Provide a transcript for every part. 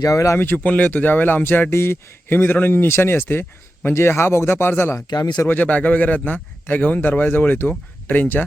ज्यावेळेला आम्ही चिपळूणला येतो त्यावेळेला आमच्यासाठी हे मित्रांनो निशाणी असते. म्हणजे हा बोगदा पार झाला की आम्ही सर्व ज्या बॅगा वगैरे आहेत ना त्या घेऊन दरवाजाजवळ येतो ट्रेनच्या.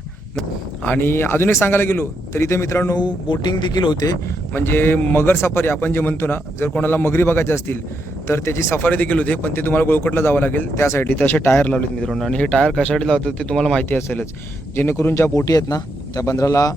आणि अजून एक सांगायला गेलो तर इथे मित्रांनो बोटिंग देखील होते. म्हणजे मगर सफारी आपण जे म्हणतो ना जर कोणाला मगरी बघायचे असतील तर त्याची सफारी देखील होते पण ते तुम्हाला गोळकोटला जावं लागेल. त्यासाठी ते असे टायर लावलेत मित्रांनो. आणि हे टायर कशासाठी लावतात ते तुम्हाला माहिती असेलच. जेणेकरून ज्या बोटी आहेत ना त्या बंदराला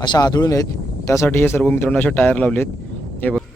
अशा आधळून आहेत. त्यासाठी हे सर्व मित्रांनो असे टायर लावलेत.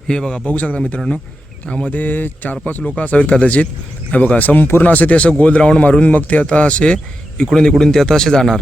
हे बघा बघू शकता मित्रांनो. त्यामध्ये चार पाच लोक असावेत कदाचित. हे बघा संपूर्ण असे ते असं गोल राऊंड मारून मग ते आता असे इकडून इकडून ते आता असे जाणार.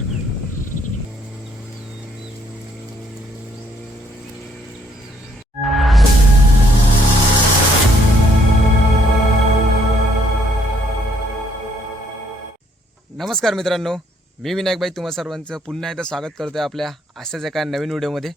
नमस्कार मित्रांनो. मी विनायकबाई तुम्हा सर्वांचं पुन्हा एकदा स्वागत करतोय आपल्या अशाच एका नवीन व्हिडिओमध्ये.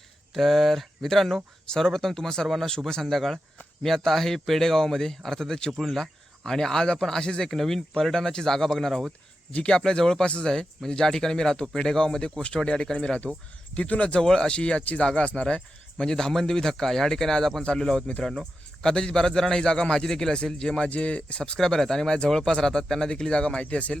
तर मित्रांनो सर्वप्रथम तुम्हा सर्वांना शुभ संध्याकाळ. मी आता आहे पेडेगावामध्ये अर्थातच चिपळूणला. आणि आज आपण अशीच एक नवीन पर्यटनाची जागा बघणार आहोत जी की आपल्या जवळपासच आहे. म्हणजे ज्या ठिकाणी मी राहतो पेडेगावामध्ये कोष्टवाडी या ठिकाणी मी राहतो. तिथूनच जवळ अशी ही आजची जागा असणार आहे. म्हणजे धामणदेवी धक्का या ठिकाणी आज आपण चाललेलो आहोत मित्रांनो. कदाचित बऱ्याच जणांना ही जागा माहिती देखील असेल जे माझे सबस्क्रायबर आहेत आणि माझ्या जवळपास राहतात त्यांना देखील ही जागा माहिती असेल.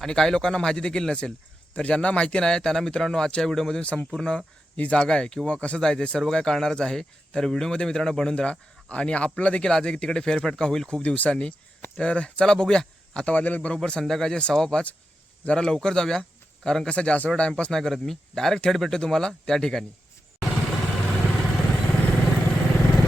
आणि काही लोकांना माहिती देखील नसेल. तर ज्यांना माहिती नाही त्यांना मित्रांनो आजच्या व्हिडिओमधून संपूर्ण ही जागा आहे किंवा कसं जायचं आहे सर्व काय कळणारच आहे. तर व्हिडिओमध्ये मित्रांनो बनून राहा. आणि आपला देखील आज एक तिकडे फेरफटका होईल खूप दिवसांनी. तर चला बघूया. आता वाजलेलं बरोबर संध्याकाळचे सव्वा पाच. जरा लवकर जाऊया कारण कसं जास्त वेळ टाईमपास नाही करत मी. डायरेक्ट थेट भेटतो तुम्हाला त्या ठिकाणी.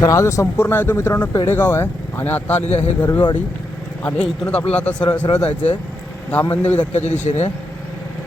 तर हा जो संपूर्ण आहे तो मित्रांनो पेडेगाव आहे. आणि आता आलेली आहे घरवेवाडी आणि इथूनच आपल्याला आता सरळ सरळ जायचं आहे धामणदेवी धक्क्याच्या दिशेने.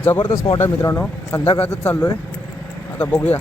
जबरदस्त स्पॉट आहे मित्रांनो. संध्याकाळच चाललो आहे आता बघूया.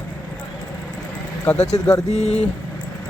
कदाचित गर्दी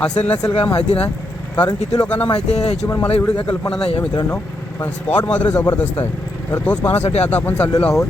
असेल नसेल काय माहिती नाही. कारण किती लोकांना माहिती आहे ह्याची पण मला एवढी काही कल्पना नाही आहे मित्रांनो. पण स्पॉट मात्र जबरदस्त आहे. तर तोच पाहण्यासाठी आता आपण चाललेलो आहोत.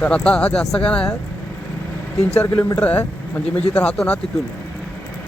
तर आता जास्त काय नाही तीन चार किलोमीटर आहे. म्हणजे मी जिथं राहतो ना तिथून.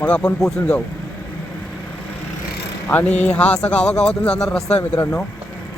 मग आपण पोचून जाऊ. आणि हा असा गावागावातून जाणारा रस्ता आहे मित्रांनो.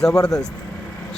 जबरदस्त.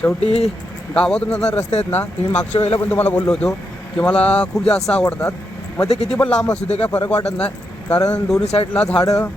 शेवटी गावातून जाणारे रस्ते आहेत ना मी मागच्या वेळेला पण तुम्हाला बोललो होतो. की मला खूप जास्त आवडतात. मग ते किती पण लांब असू दे काय फरक वाटत नाही. कारण दोन्ही साईडला झाडं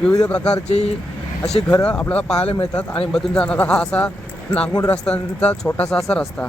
विविध प्रकारची अशी घरं आपल्याला पाहायला मिळतात आणि मधून जाणारा हा असा नांगूड रस्त्यांचा छोटासा असा रस्ता.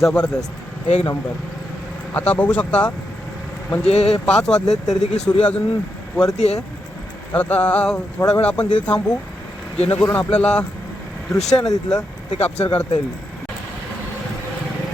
जबरदस्त. एक नंबर. आता बघू शकता म्हणजे पाच वाजलेत तरी देखील सूर्य अजून वरती आहे. तर आता थोडा वेळ आपण तिथे थांबू जेणेकरून आपल्याला दृश्य आहे ना तिथलं ते कॅप्चर करता येईल.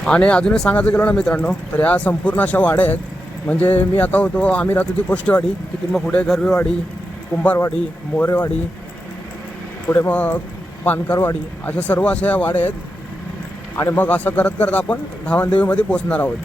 आणि अजूनही सांगायचं गेलो ना मित्रांनो तर या संपूर्ण अशा वाड्या आहेत. म्हणजे मी आता होतो आम्ही राहतो ती कोष्टीवाडी तिथून मग पुढे गरवेवाडी कुंभारवाडी मोरेवाडी पुढे मग पानकरवाडी अशा सर्व अशा या वाड्या आहेत. आणि मग असं करत करत आपण धावणदेवीमध्ये पोचणार आहोत.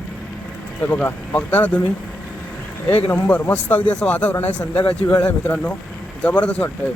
हे बघा बघता ना तुम्ही? एक नंबर मस्त अगदी असं वातावरण आहे. संध्याकाळची वेळ आहे मित्रांनो. जबरदस्त वाटतंय.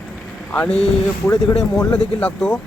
आणि पुढे तिकडे मोहल्ला देखील लागतो.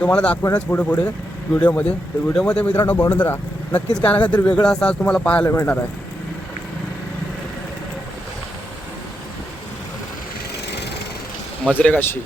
तुम्हाला दाखवेनच पुढे पुढे. व्हिडिओमध्ये. तर व्हिडिओमध्ये मित्रांनो बनून राहा. नक्कीच काय ना काहीतरी वेगळं असं आज तुम्हाला पाहायला मिळणार आहे. मजरेगाशी.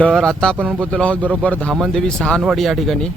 तर आता आपण पोहोचलो आहोत बरोबर धामणदेवी सहानवाडी या ठिकाणी.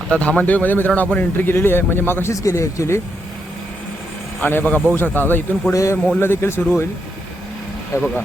आता धामणदेवीमध्ये मित्रांनो आपण एंट्री केलेली आहे. म्हणजे मागाशीच केली आहे ॲक्च्युली आणि हे बघा बघू शकता. आता इथून पुढे मोहल्ला देखील सुरू होईल. हे बघा.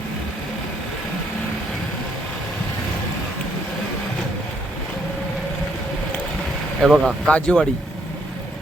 हे बघा काजीवाडी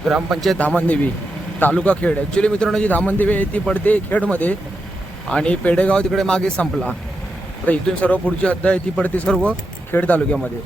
ग्रामपंचायत धामणदेवी तालुका खेड. ॲक्च्युली मित्रांनो जी धामणदेवी आहे ती पडते खेडमध्ये आणि पेडेगाव तिकडे मागे संपला. तर इथून सर्व पुढची हद्द आहे ती पडते सर्व खेड तालुक्यामध्ये.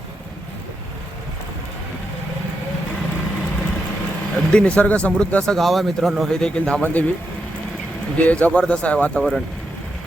अगदी निसर्ग समृद्ध असं गाव आहे मित्रांनो हे देखील धामणदेवी. म्हणजे जबरदस्त आहे वातावरण.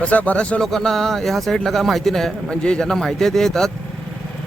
कसं आहे बऱ्याचशा लोकांना ह्या साईडला काय माहिती नाही म्हणजे ज्यांना माहिती आहे ते येतात.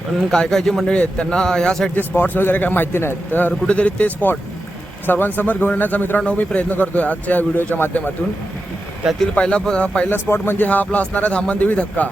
पण काय काय जी मंडळी आहेत त्यांना ह्या साईडचे स्पॉट्स वगैरे काय माहिती नाहीत. तर कुठेतरी ते स्पॉट सर्वांसमोर घेऊन येण्याचा मित्रांनो मी प्रयत्न करतोय आजच्या व्हिडिओच्या माध्यमातून. त्यातील पहिला पहिला स्पॉट म्हणजे हा आपला असणारा धामणदेवी धक्का.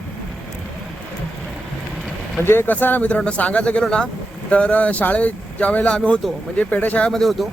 म्हणजे कसं आहे ना मित्रांनो सांगायचं गेलो ना तर शाळेत ज्या वेळेला आम्ही होतो म्हणजे पेढे शाळेमध्ये होतो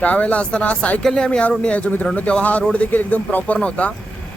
त्यावेळेला असताना सायकलने आम्ही या रोडने यायचो मित्रांनो तेव्हा हा रोड देखील एकदम प्रॉपर नव्हता.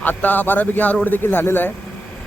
आता बारापैकी हा रोड देखील झालेला आहे.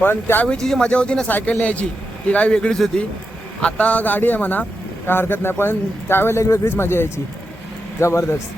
पण त्यावेळीची जी मजा होती ना सायकलने यायची ती काय वेगळीच होती. आता गाडी आहे म्हणा काय हरकत नाही पण त्यावेळेला एक वेगळीच मजा यायची. जबरदस्त.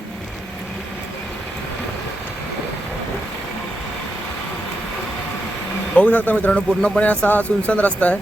बघू शकता मित्रांनो पूर्णपणे असा सुनसन रस्ता आहे.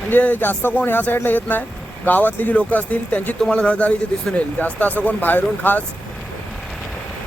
म्हणजे जास्त कोण ह्या साईडला येत नाही. गावातली जी लोक असतील त्यांची तुम्हाला रहदारी इथे दिसून येईल. जास्त असं कोण बाहेरून खास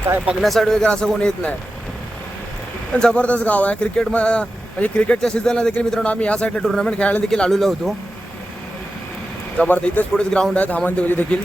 काय बघण्यासाठी वगैरे असं कोण येत नाही. पण जबरदस्त गाव आहे. क्रिकेट म्हणजे क्रिकेटच्या सीझनला देखील मित्रांनो आम्ही या साईडला टुर्नामेंट खेळायला देखील आलेलो होतो. जबरदस्त इथेच पुढेच ग्राउंड आहे धामणदेवीचे देखील.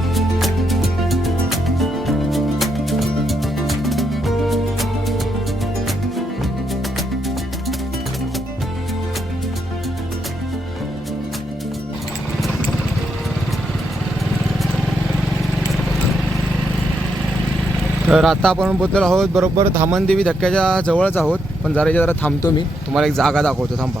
तर आता आपण बोललेलो आहोत बरोबर धामणदेवी धक्क्याच्या जवळच आहोत. पण जरा जरा थांबतो मी. तुम्हाला एक जागा दाखवतो. थांबा.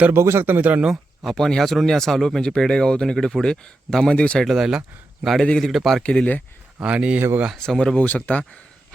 तर बघू शकता मित्रांनो आपण ह्याच रोडनी असं आलो म्हणजे पेडेगावातून इकडे पुढे धामणदेवी साईडला जायला. गाडी देखील तिकडे पार्क केलेली आहे. आणि हे बघा समोर बघू शकता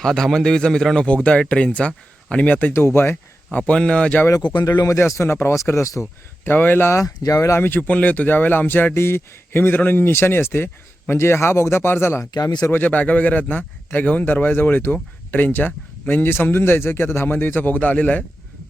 हा धामणदेवीचा मित्रांनो भोगदा आहे ट्रेनचा. आणि मी आता इथं उभा आहे. आपण ज्यावेळेला कोकण रेल्वेमध्ये असतो ना प्रवास करत असतो त्यावेळेला ज्यावेळेला आम्ही चिपवणला येतो त्यावेळेला आमच्यासाठी हे मित्रांनो निशाणी असते. म्हणजे हा बोगदा पार झाला की आम्ही सर्व ज्या बॅगा वगैरे आहेत ना त्या घेऊन दरवाजाजवळ येतो ट्रेनच्या. म्हणजे समजून जायचं की आता धामानदेवीचा बोगदा आलेला आहे.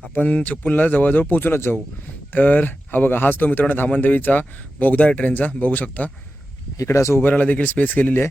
आपण चिपळूणला जवळजवळ पोचूनच जाऊ. तर हा बघा हाच तो मित्रांनो धामानदेवीचा बोगदा आहे ट्रेनचा. बघू शकता. इकडे असं उभं राहायला देखील स्पेस केलेली आहे.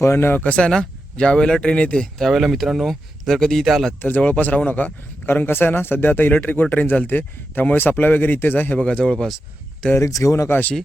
पण कसं आहे ना ज्या वेळेला ट्रेन येते त्यावेळेला मित्रांनो जर कधी इथे आलात तर जवळपास राहू नका. कारण कसं आहे ना सध्या आता इलेक्ट्रिकवर ट्रेन चालते. त्यामुळे सप्लाय वगैरे इथेच आहे हे बघा जवळपास. तर रिक्स घेऊ नका अशी.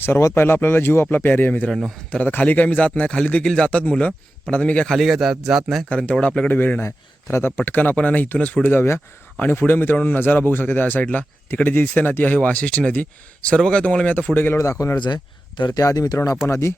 सर्वात पहिला आपल्याला जीव आपला प्यारी आहे मित्रांनो. तर आता खाली काय मी जात नाही. खाली देखील जातात मुलं पण आता मी काय खाली काय जात जात नाही कारण तेवढा आपल्याकडे वेळ नाही. तर आता पटकन आपण आहे ना इथूनच पुढे जाऊया. आणि पुढे मित्रांनो नजारा बघू शकते त्या साईडला तिकडे जी दिसते ना ती आहे वाशिष्ठी नदी. सर्व काय तुम्हाला मी आता पुढे गेल्यावर दाखवणारच आहे. तर त्याआधी मित्रांनो आपण आधी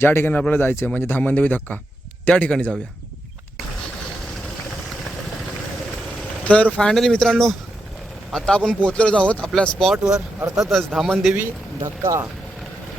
ज्या ठिकाणी आपल्याला जायचं आहे म्हणजे धामणदेवी धक्का त्या ठिकाणी जाऊया. तर फायनली मित्रांनो आता आपण पोहोचलेलो आहोत आपल्या स्पॉटवर अर्थातच धामणदेवी धक्का.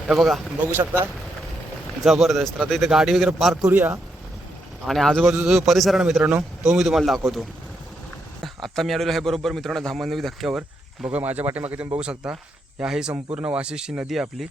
हे बघा बघू शकता. जबरदस्त. तर आता इथे गाडी वगैरे पार्क करूया. आणि आजूबाजूचा जो परिसर आहे मित्रांनो तो मी तुम्हाला दाखवतो. आत्ता मी आलेलो आहे बरोबर मित्रांनो धामणदेवी धक्क्यावर. बघा माझ्या पाठीमागे तुम्ही बघू शकता ही आहे संपूर्ण वाशिष्ठी नदी आपली.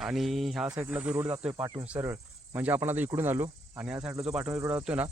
आणि ह्या साईडला जो रोड जातो आहे पाठून सरळ म्हणजे आपण आता इकडून आलो आणि ह्या साईडला जो पाठून रोड जातोय ना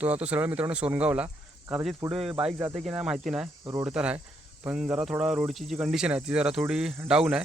तो जातो सरळ मित्रांनो सोनगावला. कदाचित पुढे बाईक जाते की नाही माहिती नाही रोड तर आहे पण जरा थोडा रोडची जी कंडिशन आहे ती जरा थोडी डाऊन आहे.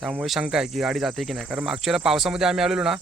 त्यामुळे शंका आहे की गाडी जाते की नाही. कारण मागच्या पावसामध्ये आम्ही आलेलो ना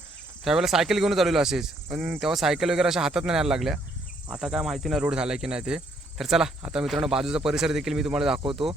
त्यावेळेला सायकल घेऊनच आलेलो असेच पण तेव्हा सायकल वगैरे अशा हातात नाही यायला लागल्या. आता काय माहिती नाही रोड झाला की नाही ते. तर चला आता मित्रांनो बाजूचा परिसर देखील मी तुम्हाला दाखवतो.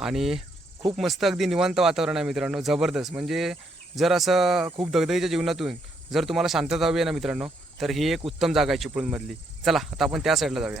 आणि खूप मस्त अगदी निवांत वातावरण आहे मित्रांनो जबरदस्त. म्हणजे जर असं खूप दगदगीच्या जीवनातून जर तुम्हाला शांतता हवी आहे ना मित्रांनो तर ही एक उत्तम जागा आहे चिपळूणमधली. चला आता आपण त्या साईडला जाऊया.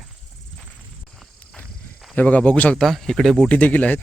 हे बघा बघू शकता इकडे बोटी देखील आहेत.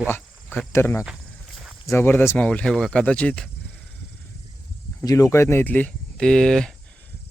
वा खतरनाक. जबरदस्त माहोल. हे बघा कदाचित जी लोकं आहेत ना इथली ते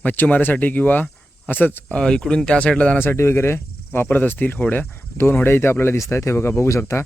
मच्छीमारासाठी किंवा असंच इकडून त्या साईडला जाण्यासाठी वगैरे वापरत असतील होड्या. दोन होड्या इथे आपल्याला दिसत आहेत हे बघा बघू शकता.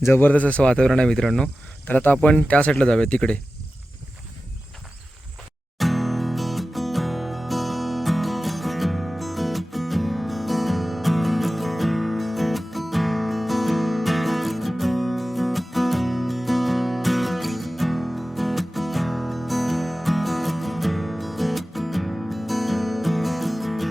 जबरदस्त असं वातावरण आहे मित्रांनो. तर आता आपण त्या साईडला जाऊया तिकडे.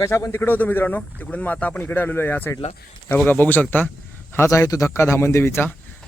मगाशी आपण तिकडे होतो मित्रांनो. तिकडून मग आता आपण इकडे आलेलो आहे या साईडला हे बघा बघू शकता. हाच आहे तो धक्का धामणदेवीचा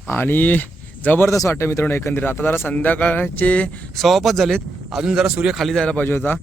आणि जबरदस्त वाटतं मित्रांनो एकंदरीत. आता जरा संध्याकाळचे सवापाच झालेत. अजून जरा सूर्य खाली जायला पाहिजे होता.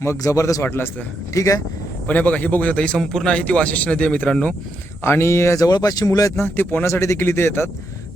मग जबरदस्त वाटलं असतं. ठीक आहे? पण हे बघा हे बघू शकता. ही संपूर्ण आहे ती वाशिष्ठी नदी आहे मित्रांनो. आणि जवळपासची मुलं आहेत ना ती पोहण्यासाठी देखील इथे येतात.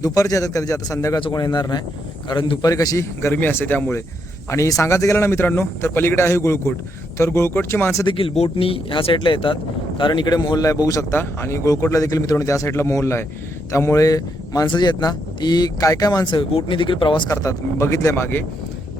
दुपारचे येतात कदाचित. आता संध्याकाळचं कोण येणार नाही. कारण दुपारी कशी गरमी असते त्यामुळे. आणि सांगायचं गेलं ना मित्रांनो तर पलीकडे आहे गुळकोट. तर गुळकोटची माणसं देखील बोटनी ह्या साईडला येतात. कारण इकडे मोहल्ला आहे बघू शकता. आणि गुळकोटला देखील मित्रांनो त्या साईडला मोहल्ला आहे. त्यामुळे माणसं जी आहेत ना ती काय काय माणसं बोटनी देखील प्रवास करतात बघितलं आहे मागे.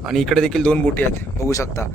आणि इकडे देखील दोन बोटी आहेत बघू शकता.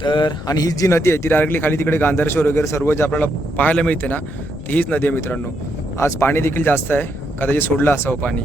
तर आणि ही जी नदी आहे ती डायरेक्टली खाली तिकडे गांधारेश्वर वगैरे सर्व जे आपल्याला पाहायला मिळते ना ती हीच नदी आहे मित्रांनो. आज पाणी देखील जास्त आहे. कदाचित सोडलं असावं पाणी.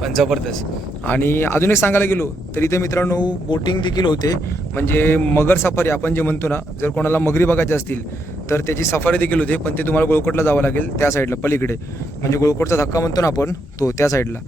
पण जबरदस्त. आणि अजून एक सांगायला गेलो तर इथे मित्रांनो बोटिंग देखील होते. म्हणजे मगर सफारी आपण जे म्हणतो ना जर कोणाला मगरी बघायचे असतील तर त्याची सफारी देखील होते पण ते तुम्हाला गोळकोटला जावं लागेल त्या साईडला पलीकडे. म्हणजे गोळकोटचा धक्का म्हणतो ना आपण तो त्या साईडला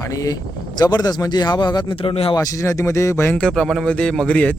आणि जबरदस्त म्हणजे ह्या भागात मित्रांनो ह्या वाशीची नदीमध्ये भयंकर प्रमाणामध्ये मगरी आहेत.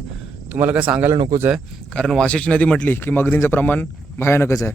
तुम्हाला काय सांगायला नकोच आहे. कारण वाशीची नदी म्हटली की मगरींचं प्रमाण भयानकच आहे.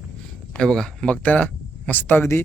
हे बघा बघताना मस्त अगदी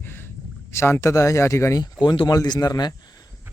शांतता आहे या ठिकाणी. कोण तुम्हाला दिसणार नाही.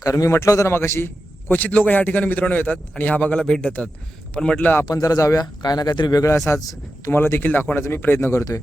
कारण मी म्हटलं होतं ना मागाशी क्वचित लोक ह्या ठिकाणी मित्रांनो येतात आणि ह्या भागाला भेट देतात. पण म्हटलं आपण जरा जाऊया. काय ना काहीतरी वेगळा असाच तुम्हाला देखील दाखवण्याचा मी प्रयत्न करतोय.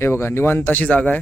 हे बघा निवांत अशी जागा आहे.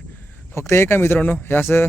फक्त हे काय मित्रांनो हे असं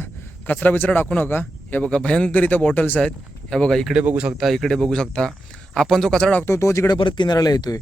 कचरा बिचरा टाकू नका. हे बघा भयंकर इथं बॉटल्स आहेत. हे बघा इकडे बघू शकता इकडे बघू शकता. आपण जो कचरा टाकतो तोच इकडे परत किनाऱ्याला येतोय.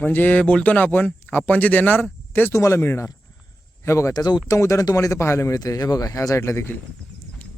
म्हणजे बोलतो ना आपण आपण जे देणार तेच तुम्हाला मिळणार. हे बघा त्याचं उत्तम उदाहरण तुम्हाला इथं पाहायला मिळते हे बघा ह्या साईडला देखील.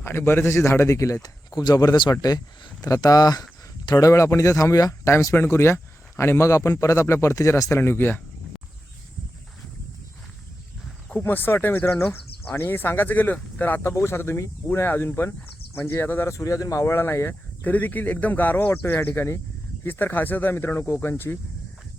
आणि बरेच अशी झाडं देखील आहेत. खूप जबरदस्त वाटते तर आता थोडा वेळ आपण इथे थांबूया. टाईम स्पेंड करूया. आणि मग आपण परत आपल्या परतीच्या रस्त्याला निघूया. खूप मस्त वाटतं मित्रांनो. आणि सांगायचं गेलं तर आता बघू शकता तुम्ही ऊन आहे अजून पण. म्हणजे आता जरा सूर्य अजून मावळला नाही आहे तरी देखील एकदम गारवा वाटतो या ठिकाणी. हीच तर खासियत आहे मित्रांनो कोकणची.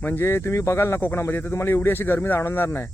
म्हणजे तुम्ही बघाल ना कोकणामध्ये तर तुम्हाला एवढी अशी गरमी जाणवणार नाही.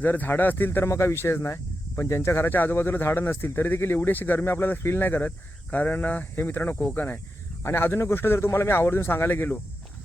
जर झाडं असतील तर मग काय विषयच नाही. पण ज्यांच्या घराच्या आजूबाजूला झाडं नसतील तरी देखील एवढी अशी गरमी आपल्याला फील नाही करत. कारण हे मित्रांनो कोकण आहे. आणि अजून एक गोष्ट जर तुम्हाला मी आवर्जून सांगायला गेलो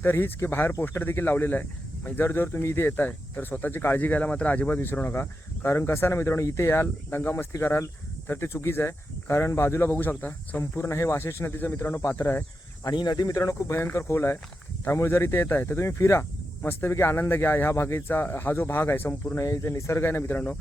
तर हीच की बाहेर पोस्टर देखील लावलेलं आहे. म्हणजे जर जर तुम्ही इथे येत आहे तर स्वतःची काळजी घ्यायला मात्र अजिबात विसरू नका. कारण कसं ना मित्रांनो इथे याल दंगामस्ती कराल तर ते चुकीचं आहे. कारण बाजूला बघू शकता संपूर्ण हे वाशिष नदीचं मित्रांनो पात्र आहे. आणि ही नदी मित्रांनो खूप भयंकर खोल आहे. त्यामुळे जर इथे येत आहे तर तुम्ही फिरा. मस्तपैकी आनंद घ्या. ह्या भागेचा हा जो भाग आहे संपूर्ण हे जे निसर्ग आहे ना मित्रांनो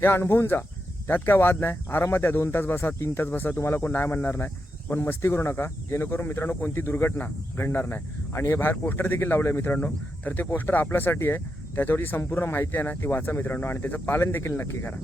हे अनुभवून जा. त्यात काय वाद नाही. आरामात या. दोन तास बसा तीन तास बसा तुम्हाला कोण नाही म्हणणार नाही. पण मस्ती करू नका. जेणेकरून मित्रांनो कोणती दुर्घटना घडणार नाही. आणि हे बाहेर पोस्टर देखील लावलं आहे मित्रांनो. तर ते पोस्टर आपल्यासाठी आहे. त्याच्यावरची संपूर्ण माहिती आहे ना ती वाचा मित्रांनो. आणि त्याचं पालन देखील नक्की करा.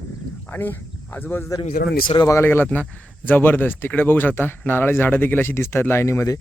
आणि आजूबाजू जर मित्रांनो निसर्ग बघायला गेलात ना जबरदस्त. तिकडे बघू शकता नारळाची झाडं देखील अशी दिसत आहेत लाईनीमध्ये.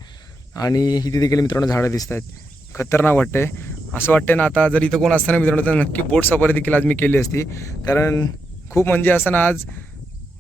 आणि इथे देखील मित्रांनो झाडं दिसत आहेत खतरनाक वाटतंय. असं वाटतं ना आता जर इथं कोण असतं ना मित्रांनो तर नक्की बोट सफारी देखील आज मी केली असती. कारण खूप म्हणजे असं ना आज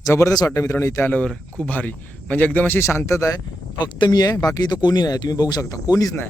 जबरदस्त वाटतं मित्रांनो इथे आल्यावर. खूप भारी. म्हणजे एकदम अशी शांतता आहे. फक्त मी आहे बाकी इथं कोणी नाही तुम्ही बघू शकता. कोणीच नाही.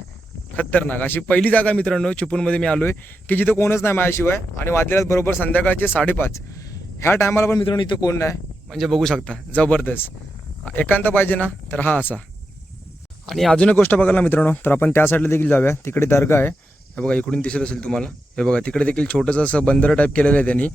खतरनाक. अशी पहिली जागा मित्रांनो चिपूनमध्ये मी आलो आहे की जिथं कोणच नाही माझ्याशिवाय. आणि वाजलेल्यात बरोबर संध्याकाळचे साडेपाच. ह्या टायमाला पण मित्रांनो इथं कोण नाही. म्हणजे बघू शकता. जबरदस्त. एकांत पाहिजे ना तर हा असा. आणि अजून एक गोष्ट बघायला मित्रांनो तर आपण त्या साईडला देखील जाऊया. तिकडे दर्गा आहे. हे बघा इकडून दिसत असेल तुम्हाला. हे बघा तिकडे देखील छोटंसं असं बंदर टाईप केलेलं आहे त्यांनी.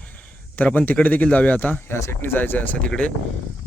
तर आपण तिकडे देखील जाऊया आता. ह्या साईडने जायचं आहे असं तिकडे.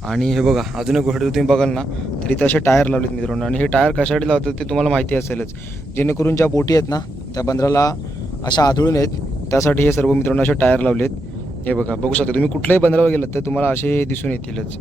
आणि हे बघा अजून एक गोष्ट तुम्ही बघाल ना तर इथे असे टायर लावलेत मित्रांनो. आणि हे टायर कशासाठी लावतात ते तुम्हाला माहिती असेलच. जेणेकरून ज्या बोटी आहेत ना त्या बंदराला अशा आधळून आहेत. त्यासाठी हे सर्व मित्रांनो असे टायर लावलेत. हे बघा बघू शकता तुम्ही कुठल्याही बंदरावर गेलात तर तुम्हाला असे दिसून येतीलच.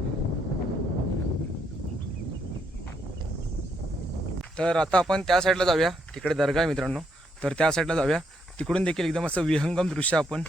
तर आता आपण त्या साईडला जाऊया. तिकडे दर्गा आहे मित्रांनो. तर त्या साईडला जाऊया. तिकडून देखील एकदम असं विहंगम दृश्य आपण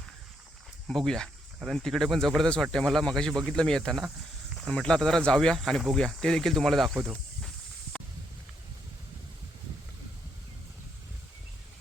बघूया. कारण तिकडे पण जबरदस्त वाटते मला मगाशी बघितलं मी येताना. पण म्हटलं आता जरा जाऊया आणि बघूया. ते देखील तुम्हाला दाखवतो.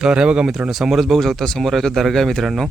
तर हे बघा मित्रांनो समोरच बघू शकता. समोर आहे तो दर्गा आहे मित्रांनो.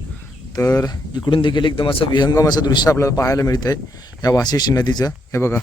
तर इकडून देखील एकदम असं विहंगम असं दृश्य आपल्याला पाहायला मिळतं आहे या वाशिष्ठी नदीचं. हे बघा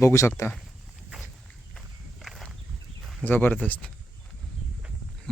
बघू शकता. जबरदस्त.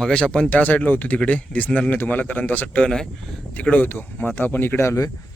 मगाशी आपण त्या साईडला होतो तिकडे. दिसणार नाही तुम्हाला कारण तो टर्न आहे. तिकडे होतो. मग आता आपण इकडे आलो आहे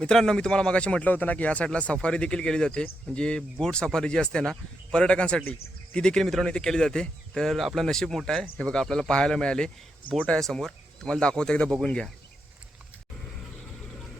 मित्रांनो मी तुम्हाला मगाशी म्हटलं होतं ना की या साईडला सफारी देखील केली जाते. म्हणजे बोट सफारी जी असते ना पर्यटकांसाठी ती देखील मित्रांनो इथे केली जाते. तर आपलं नशीब मोठं आहे. हे बघा आपल्याला पाहायला मिळाले. बोट आहे समोर. तुम्हाला दाखवतो एकदा बघून घ्या.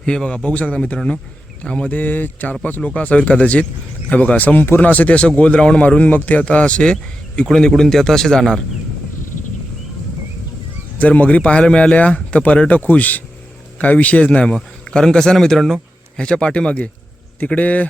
हे बघा बघू शकता मित्रांनो. त्यामध्ये चार पाच लोक असावेत कदाचित. हे बघा संपूर्ण असे ते असं गोल राऊंड मारून मग ते आता असे इकडून इकडून ते आता असे जाणार. जर मगरी पाहायला मिळाल्या तर पर्यटक खुश. काय विषयच नाही मग. कारण कसं आहे ना मित्रांनो ह्याच्या पाठीमागे तिकडे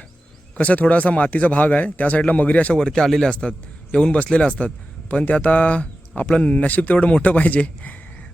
कसं थोडासा मातीचा भाग आहे त्या साईडला मगरी अशा वरती आलेल्या असतात येऊन बसलेल्या असतात. पण ते आता आपलं नशीब तेवढं मोठं पाहिजे.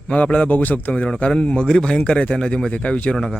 मग आपल्याला बघू शकतो मित्रांनो. कारण मगरी भयंकर आहे त्या नदीमध्ये काय विचारू नका.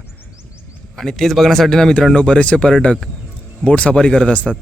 आणि तेच बघण्यासाठी ना मित्रांनो बरेचसे पर्यटक बोट सफारी करत असतात.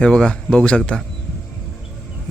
हे बघा बघू शकता.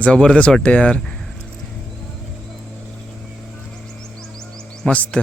जबरदस्त वाटतं यार. मस्त.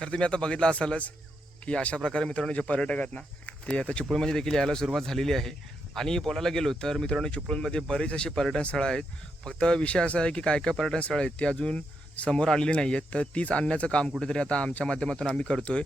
तर तुम्ही आता बघितलं असेलच की अशा प्रकारे मित्रांनो जे पर्यटक आहेत ना ते आता चिपळूणमध्ये देखील यायला सुरुवात झालेली आहे. आणि बोलायला गेलो तर मित्रांनो चिपळूणमध्ये बरेच असे पर्यटन स्थळं आहेत. फक्त विषय असा आहे की काय काय पर्यटन स्थळं आहेत ते अजून समोर आलेली नाही आहेत. तर तीच आणण्याचं काम कुठेतरी आता आमच्या माध्यमातून आम्ही करतो आहे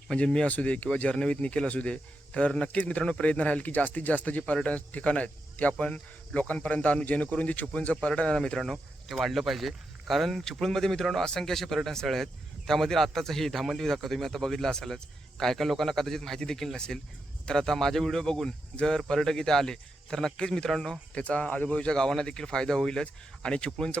म्हणजे मी असू दे किंवा जर्नवीत निखिल असू दे. तर नक्कीच मित्रांनो प्रयत्न राहील की जास्तीत जास्त जी पर्यटन ठिकाणं आहेत ती आपण लोकांपर्यंत आणू. जेणेकरून जे चिपळूणचं पर्यटन आहे ना मित्रांनो ते वाढलं पाहिजे. कारण चिपळूणमध्ये मित्रांनो असंख्य असे पर्यटन स्थळं आहेत. त्यामधील आत्ताचं हे धामंदी धक्का तुम्ही आता बघितलं असालच. काय काय लोकांना कदाचित माहिती देखील नसेल. तर आता माझे व्हिडिओ बघून जर पर्यटक इथे आले तर नक्कीच मित्रांनो त्याचा आजूबाजूच्या गावांना देखील फायदा होईलच आणि चिपळूणचं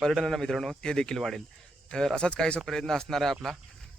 पर्यटनांना मित्रांनो ते देखील वाढेल. तर असाच काहीसा प्रयत्न असणार आहे आपला.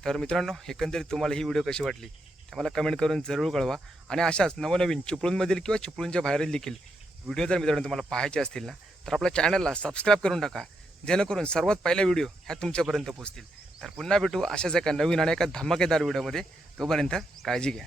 तर मित्रांनो एकंदरीत तुम्हाला ही व्हिडिओ कशी वाटली ते मला कमेंट करून जरूर कळवा. आणि अशाच नवनवीन चिपळूणमधील किंवा चिपळूणच्या बाहेरील देखील व्हिडिओ जर मित्रांनो तुम्हाला पाहायचे असतील ना तर आपल्या चॅनलला सबस्क्राईब करून टाका. जेणेकरून सर्वात पहिला व्हिडिओ ह्या तुमच्यापर्यंत पोहोचतील. तर पुन्हा भेटू अशाच एका नवीन आणि एका धमाकेदार व्हिडिओमध्ये. तोपर्यंत काळजी घ्या.